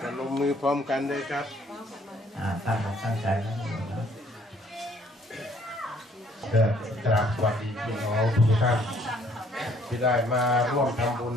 จะลงมือพร้อมกันเลยครับอ่าตั้งอกตั้งใจนะโยมนะเกิดกราบสวัสดีพี่น้องทุกท่านที่ได้มาร่วมทำบุญ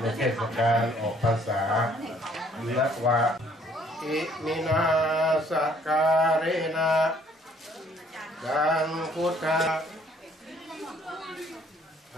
ในเทศกาลออกพรรษาและว่าอิมินาสการินาดังพุทธะ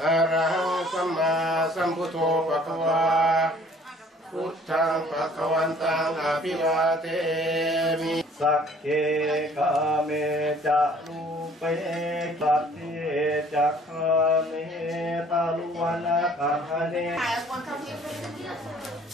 อะระหังสัมมาสัมพุทโธปะคะวา พุทธังปะคะวันตังอภิวาเทมิสักเกกาเมจะรูเปกัตเตจักขเมตาลุวนาคาเนถ่ายคนเขาพิมพ์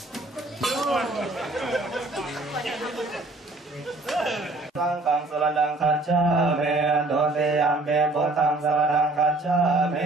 สังฆังสรณังคัจฉามิโตเตยั มเปพุทธังสรณังคัจฉามิ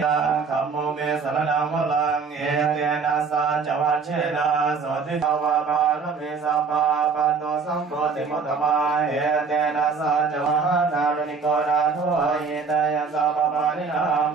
ธัมโมเมสรณังวลังเอเตนะสัจวัชเชนะโสติภาวะปารมิสัพพะปันโตสัมโพธิมุตตมะเอเตนะสัจวะนารุนิโกนาทุอิตายัสสะปะปานินาม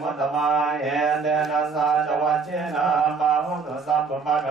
มุตตมะเอเตนะสัจวัชเชนะปะหุตุสัพพะปะโต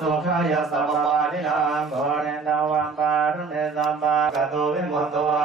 สุขายะสัพพะปานินามโพเรตวะปารมิสัพพะกะตุวิมุตตวะ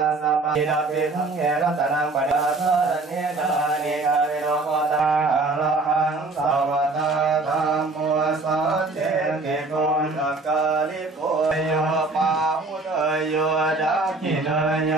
ลาสัพพะอิดาปิทังเยรัตนังปัญญาทาเนกานิกาวิโรโกตาอรหังสวัตตาธัมโมสัจเจเกโกนักกาลิโกโยปาหุเนยโยดักขิเนโย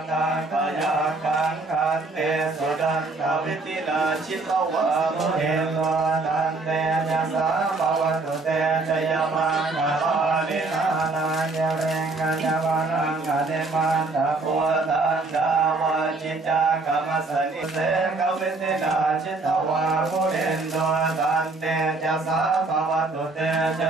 นตปังกายากังขันเตสุดันทวิตินาชิตวะโมเอโลนันเตยะสาภวตุเตชยมังกาลาเนนานาเยเรงกัญญวานังกะเดมันตะปัวตันดาวาจิตากรรมสนิเสกวเตนาชิตวะโมเดนโดตันเตจะสาภวตุเตช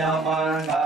ยมังกาลา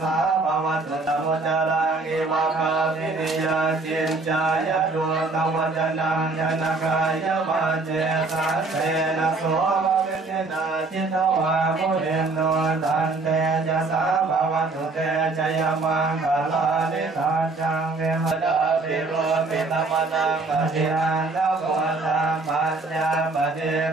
สาภวัตตโมจารังเอวะปะวินิยาจินจายะโยตวจนังยนกายะมาเจสันเตนะโสมวิตินาจิตวะมุเรนโนตันเตจะสา ภวตุเตชยมังคลานิทานจังเวหดาปิโรปิตมนังอธิรันดาโกตังปัญญาปเท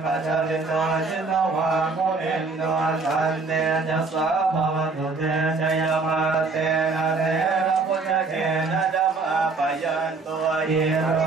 ปัจจริโนชิตวะโมเอนโดตันเตจะสาภวตุเตชยมังเตนะเรระพุทธเกนะดัมมาปยันตัวเยโร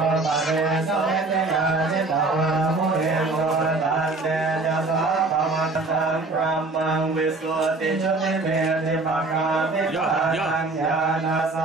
ติปะกามิปานังญาณส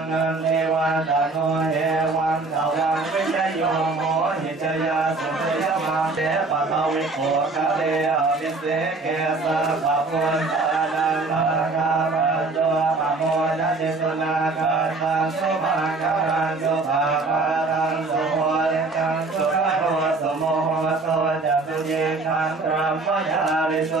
นันเทวันตโนเอวันตวังวิจโยโมหิจยาสุเทยมาเตปะตวิโกกะเลอภิเสเกสะปะพุทธานังนาคาปัจโจปะโมนะติสุนาคาตังสุภาการังสุภาคารังสุโหเรกังสุขโรสุโมโหโตจัตุเยขันธรรมมยาริสุ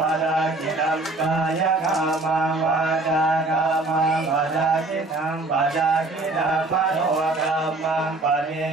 ปะดากินัมกาย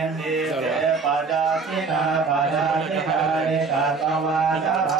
นติเตปะจาคินาปะจาคินานิกาตวาจาบันตา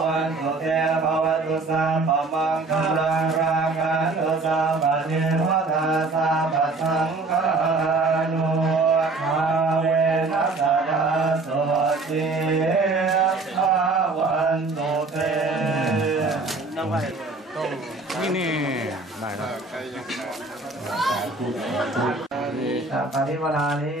สัพพะริวรานิ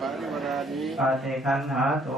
ปาริวรานิปาติคันหาโต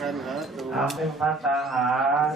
ขันหาตุอาเป็นพัตตาหาร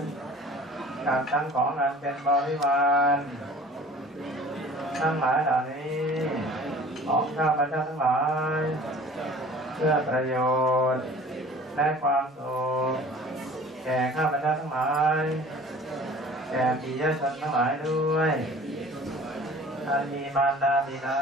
กับทั้งของอันเป็นบริวารทั้งหลายเหล่านี้ของข้าพเจ้าทั้งหลาย เพื่อประโยชน์ และความสุขแก่ข้าพเจ้าทั้งหลายแก่ปิยชนทั้งหลายด้วยท่านมีมารดาบิดา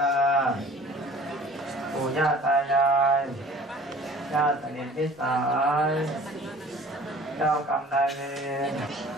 ปู่ย่าตายายญาติสนิทมิตรสายเจ้ากรรมนายเวร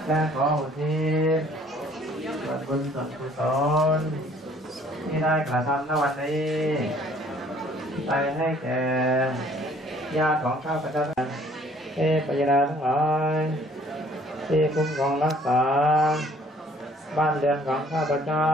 และขออุทิศส่วนบุญส่วนกุศลที่ได้กระทำในวันนี้ไปให้แก่ญาติของข้าพเจ้าเทพยดาทั้งหลายที่คุ้มครองรักษา บ้านเรือนของข้าพเจ้า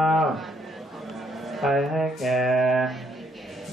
ไปให้แก่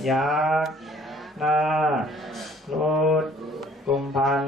ยักษ์นาครุดกุมพัน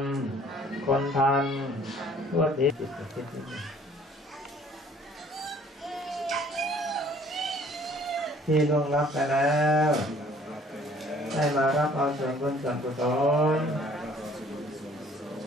คนทันทั่วทิศที่ล่วงรับไปแล้ว ได้มารับเอาส่วนบุญส่วนกุศล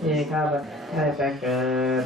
ที่ข้าพเจ้าได้ไปเกิด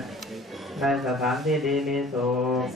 ในสถานที่ดีมีสุข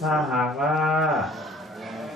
ถ้าหากว่า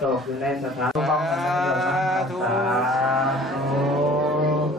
ตกอยู่ในสถานที่บ้องกันนะโยมนะสาธุ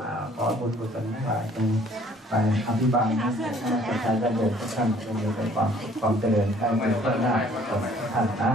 อ่าขอบุญกุศลทั้งหลายจงไปอภิบาลให้ประชาชนทุกท่านจงมีแต่ความความเจริญให้มีเพื่อนหน้าของท่านนะ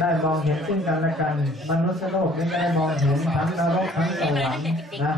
ได้มองเห็นซึ่งกันและกัน มนุษย์โลกนี่ได้มองเห็นทั้งนรกทั้งสวรรค์นะ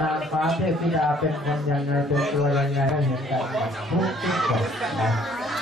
นางฟ้าเทพธิดาเป็นคนยังไงเป็นตัวยังไงให้เห็นกันทุกทุกคนนะ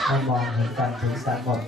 ให้มองเห็นกันถึงสามหมด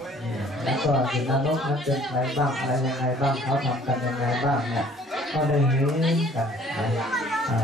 แล้วก็เห็นนรกนั้นเป็นใครบ้างอะไรยังไงบ้างเขาทำกันยังไงบ้างเนี่ยก็ได้เห็นกัน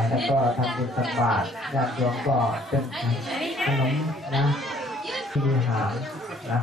แล้วก็ทำบุญตักบาตรญาติโยมก็เป็นขนมนะที่มีหางนะ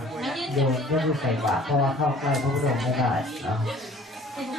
โยมก็ที่ใส่บาตรเพราะว่าเข้าใกล้พระพุทธองค์ไม่ได้นะ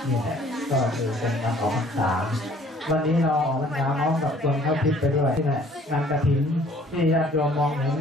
นี่แหละก็คือเป็นการออกพรรษา วันนี้เราออกพรรษาพร้อมกับตนเข้าทิพย์ไปด้วยที่ไหนงานกระถินที่ญาติโยมมองเห็น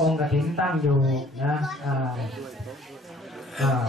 องค์กระถินตั้งอยู่นะอ่าอ่า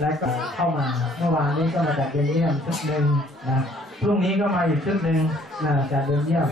และก็เข้ามาเมื่อวานนี้ก็มาจากเบลเยียมชุดหนึ่งนะพรุ่งนี้ก็มาอีกชุดหนึ่งนะจากเบลเยียม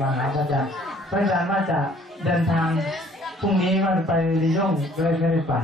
มาหาพระอาจารย์พระอาจารย์ว่าจะเดินทางพรุ่งนี้ว่าไปลียงเลยไม่ได้ไป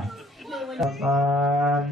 ตัปาน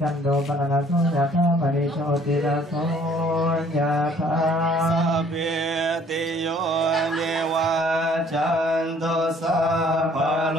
จันโดปนนาโสยะธามณิโชติระโสยะธาสัพเพติโยวิวัจจันโดสัพพโล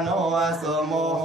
สุขานุสุโมโห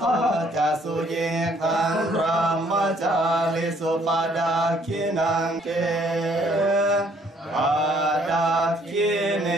ทัจะสุเยคังพระมจาริสุปดาคินังเกปดาคิเน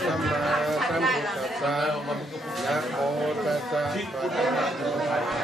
สัมมาสัมพุทธัสสะนะโมตัสสะภะคะวะโตอะระ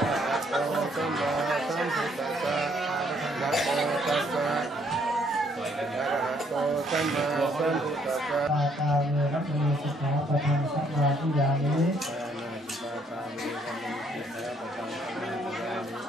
สัมมาสัมพุทธัสสะตาตาเวรมณีสิกขาปะทังสัมมาทิยามิ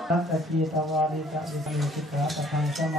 ตัสสะกีตวาริตะวิสมิสิกขาปะทังสัมม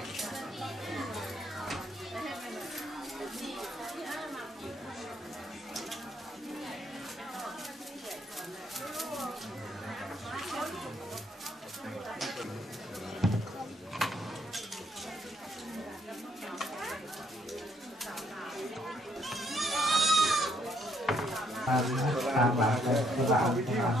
าทิ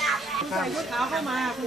ยามิ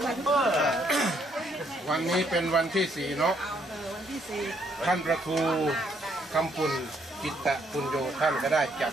วันนี้เป็นวันที่สี่เนาะท่านประทูคำปุ่นกิตตะปุญโยท่านก็ได้จัด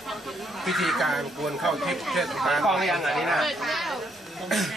พิธีการกวนเข้าทิพย์เทศกาลกองยังอันนี้นะ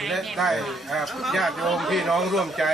และได้อ่าญาติโยมพี่น้องร่วมใจ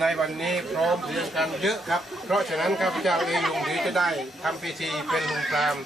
ในวันนี้พร้อมเพรียงกันเยอะครับ เพราะฉะนั้นข้าพเจ้าเองลุงถือจะได้ทำพิธีเป็นลุงพราม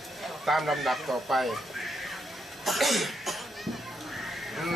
ตามลำดับต่อไป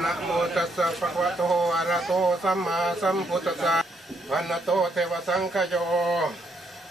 นะโมตัสสะภะคะวะโตอะระหะโตสัมมาสัมพุทธัสสะวันนะโตเทวสังฆโย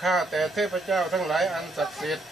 ข้าแต่เทพเจ้าทั้งหลายอันศักดิ์สิทธิ์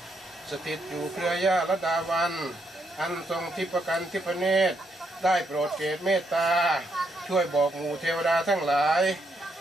สถิตอยู่เครือญาละดาวัน อันทรงทิพกันทิพเนตร ได้โปรดเกตเมตตา ช่วยบอกหมู่เทวดาทั้งหลาย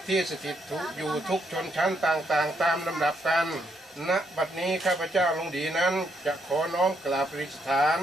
ที่สถิตทุกอยู่ทุกชนชั้นต่างๆ ตามลำดับกันณบัดนี้ข้าพเจ้าลงดีนั้น จะขอน้อมกราบปริสถาน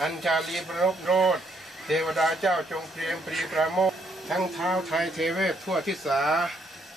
อัญชาลีประรบโรธเทวดาเจ้าจงเตรียมปรีประโมททั้งเท้าไทยเทเวศทั่วทิศา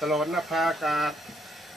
ตลอดนภากาศ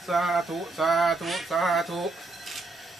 สาธุสาธุสาธุ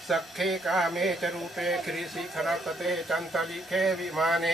สักเคกาเมจรูเปคริสิขรัตเตจันตลิเควิมาเน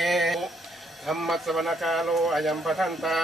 ธรรมสวนกาโลอยัมปทันตา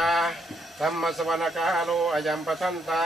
ธรรมสวนกาโลอยัมปทันตา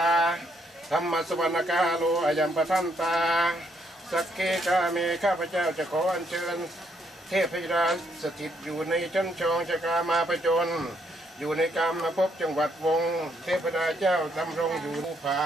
ธรรมสวนกาโลอยัมปทันตาสักเกกาเมข้าพเจ้าจะขออัญเชิญ เทพธิดาสถิตอยู่ในชั้นชองชะกามาประจน อยู่ในกรรมมาพบจังหวัดวง เทพดาเจ้าดำรงอยู่ภูผา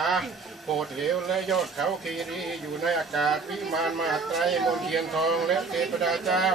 โพดเหวและยอดเขาคีรีอยู่ในอากาศวิมานมาไตรมนเทียนทองและเทพดาเจ้า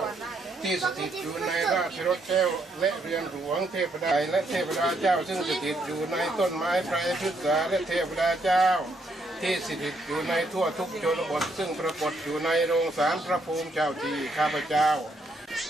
ที่สถิตอยู่ในราชรถแก้วและเรือนหลวงเทพดาและเทพดาเจ้า ซึ่งสถิตอยู่ในต้นไม้ไพรพฤกษาและเทพดาเจ้า ที่สถิตอยู่ในทั่วทุกชนบทซึ่งปรากฏอยู่ในโรงสารพระภูมิเจ้าที่ข้าพเจ้า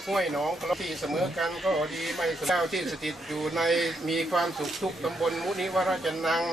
ห้วยหนองคลองที่เสมอกันก็ดีไม่สเจ้าที่สถิตอยู่ในมีความสุขทุกตำบลมุนิวราชนัง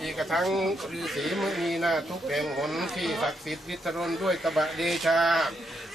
อีกทั้งฤาษีมุนีนาทุกแห่งหนที่ศักดิ์สิทธิ์วิตรนด้วยตบะเดชา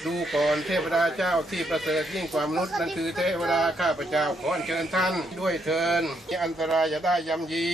ดูก่อนเทพดาเจ้าที่ประเสริฐยิ่งกว่ามนุษย์นั่นคือเทวดาข้าพเจ้าขออัญเชิญท่านด้วยเทินที่อันตรายอย่าได้ยำยี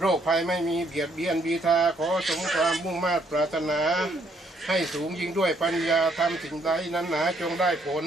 โรคภัยไม่มีเบียดเบียนบีทาขอสมความมุ่งมา่ปรารถนา ให้สูงยิ่งด้วยปัญญาทำสิ่งใดนั้นหนาจงได้ผล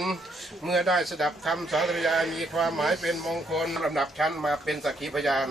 เมื่อได้สดับธรรมสาธยายมีความหมายเป็นมงคลลำดับชั้นมาเป็นสักขีพยาน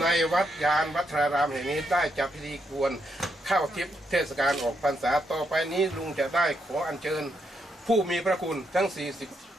ในวัดยานวัฒรารามแห่งนี้ได้จัดพิธีกวนเข้าทิพย์เทศกาลออกพรรษาต่อไปนี้ลุงจะได้ขออัญเชิญ ผู้มีพระคุณทั้ง 40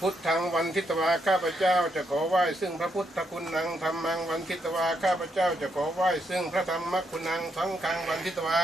พุทธังวันทิตวาข้าพเจ้าจะขอไหว้ซึ่งพระพุทธคุณนังธรรมังวันทิตวาข้าพเจ้าจะขอไหว้ซึ่งพระธรรมคุณนังสังฆังวันทิตวา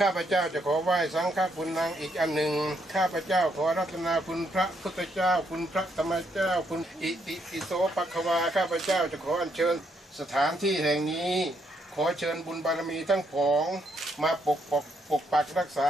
ข้าพเจ้าจะขอไหว้สังฆคุณนางอีกอันหนึ่ง ข้าพเจ้าขอรัตนาคุณพระพุทธเจ้า คุณพระธรรมเจ้า คุณอิติปิโสปัควาข้าพเจ้าจะขออัญเชิญสถานที่แห่งนี้ ขอเชิญบุญบารมีทั้งผอง มาปกปกปกปักรักษา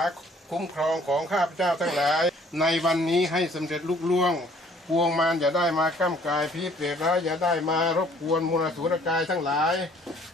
คุ้มครองของข้าพเจ้าทั้งหลาย ในวันนี้ให้สำเร็จลุล่วงพวงมารอย่าได้มาก้ำกายพีเปรตร้ายอย่าได้มารบกวนมูลสุรกายทั้งหลาย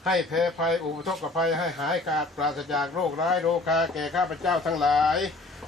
ให้แพ้ภัยอุปทกภัยให้หายขาดปราศจากโรคร้ายโรคาแก่ข้าพเจ้าทั้งหลาย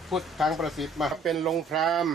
พุทธังประสิทธิ์มาเป็นลงพราม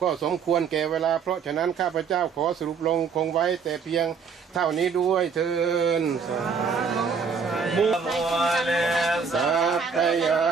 ก็สมควรแก่เวลาเพราะฉะนั้นข้าพเจ้าขอสรุปลงคงไว้แต่เพียงเท่านี้ด้วยเทินมุโมเลสัสัพพยา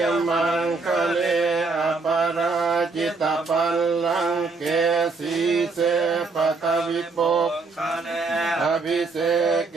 ยมังคะเลอปาราจิตปัลลังเกสีเสปตวิปกคาเนอภิเศกเก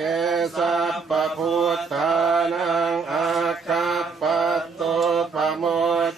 สัพปะพุทธานังอาคาปโตปโม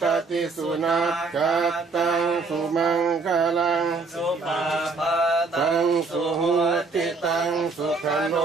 ตติสุนัขกัตตังสุมังคลังสุปาปะตังสุหุติตังสุขโน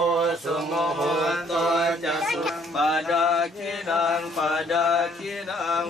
สุสุโมหตตจะสุปาดาคินังปาดา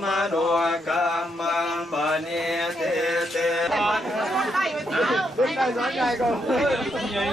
มโนกรรมังปะเนเตเตผมนั่งแล้วก็นี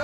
่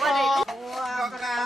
ก็ได้พวกเรา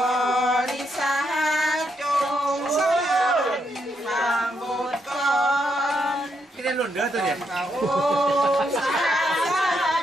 บริษัทจงสร้างทางบทกลอนที่ได้หล่นเด้อตัวเนี่ยโอ้สา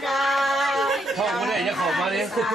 ดาห้องไม่ได้จะเข้ามาดิสา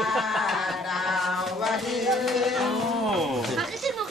ดาววันนี้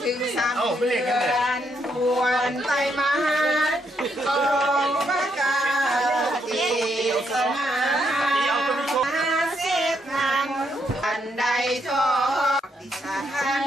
ถึงสามเดือนบวนไปมาตรง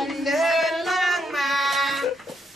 นเดินทางมา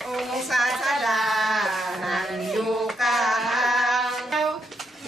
องค์ศาสดานั่งอยู่กลาง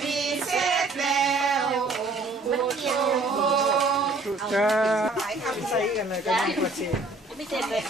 มีเสร็จแล้วองค์พุทโธหลายคำใส่กันเลยก็ดีกว่าสิไม่เสร็จเลย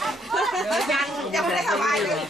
ยังยังไม่ได้ทำอะไรเลย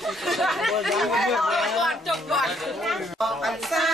ก่อนจบก่อนออกพรรษา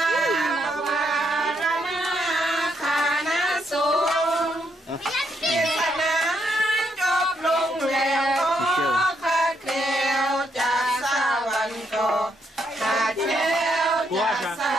ขา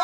ด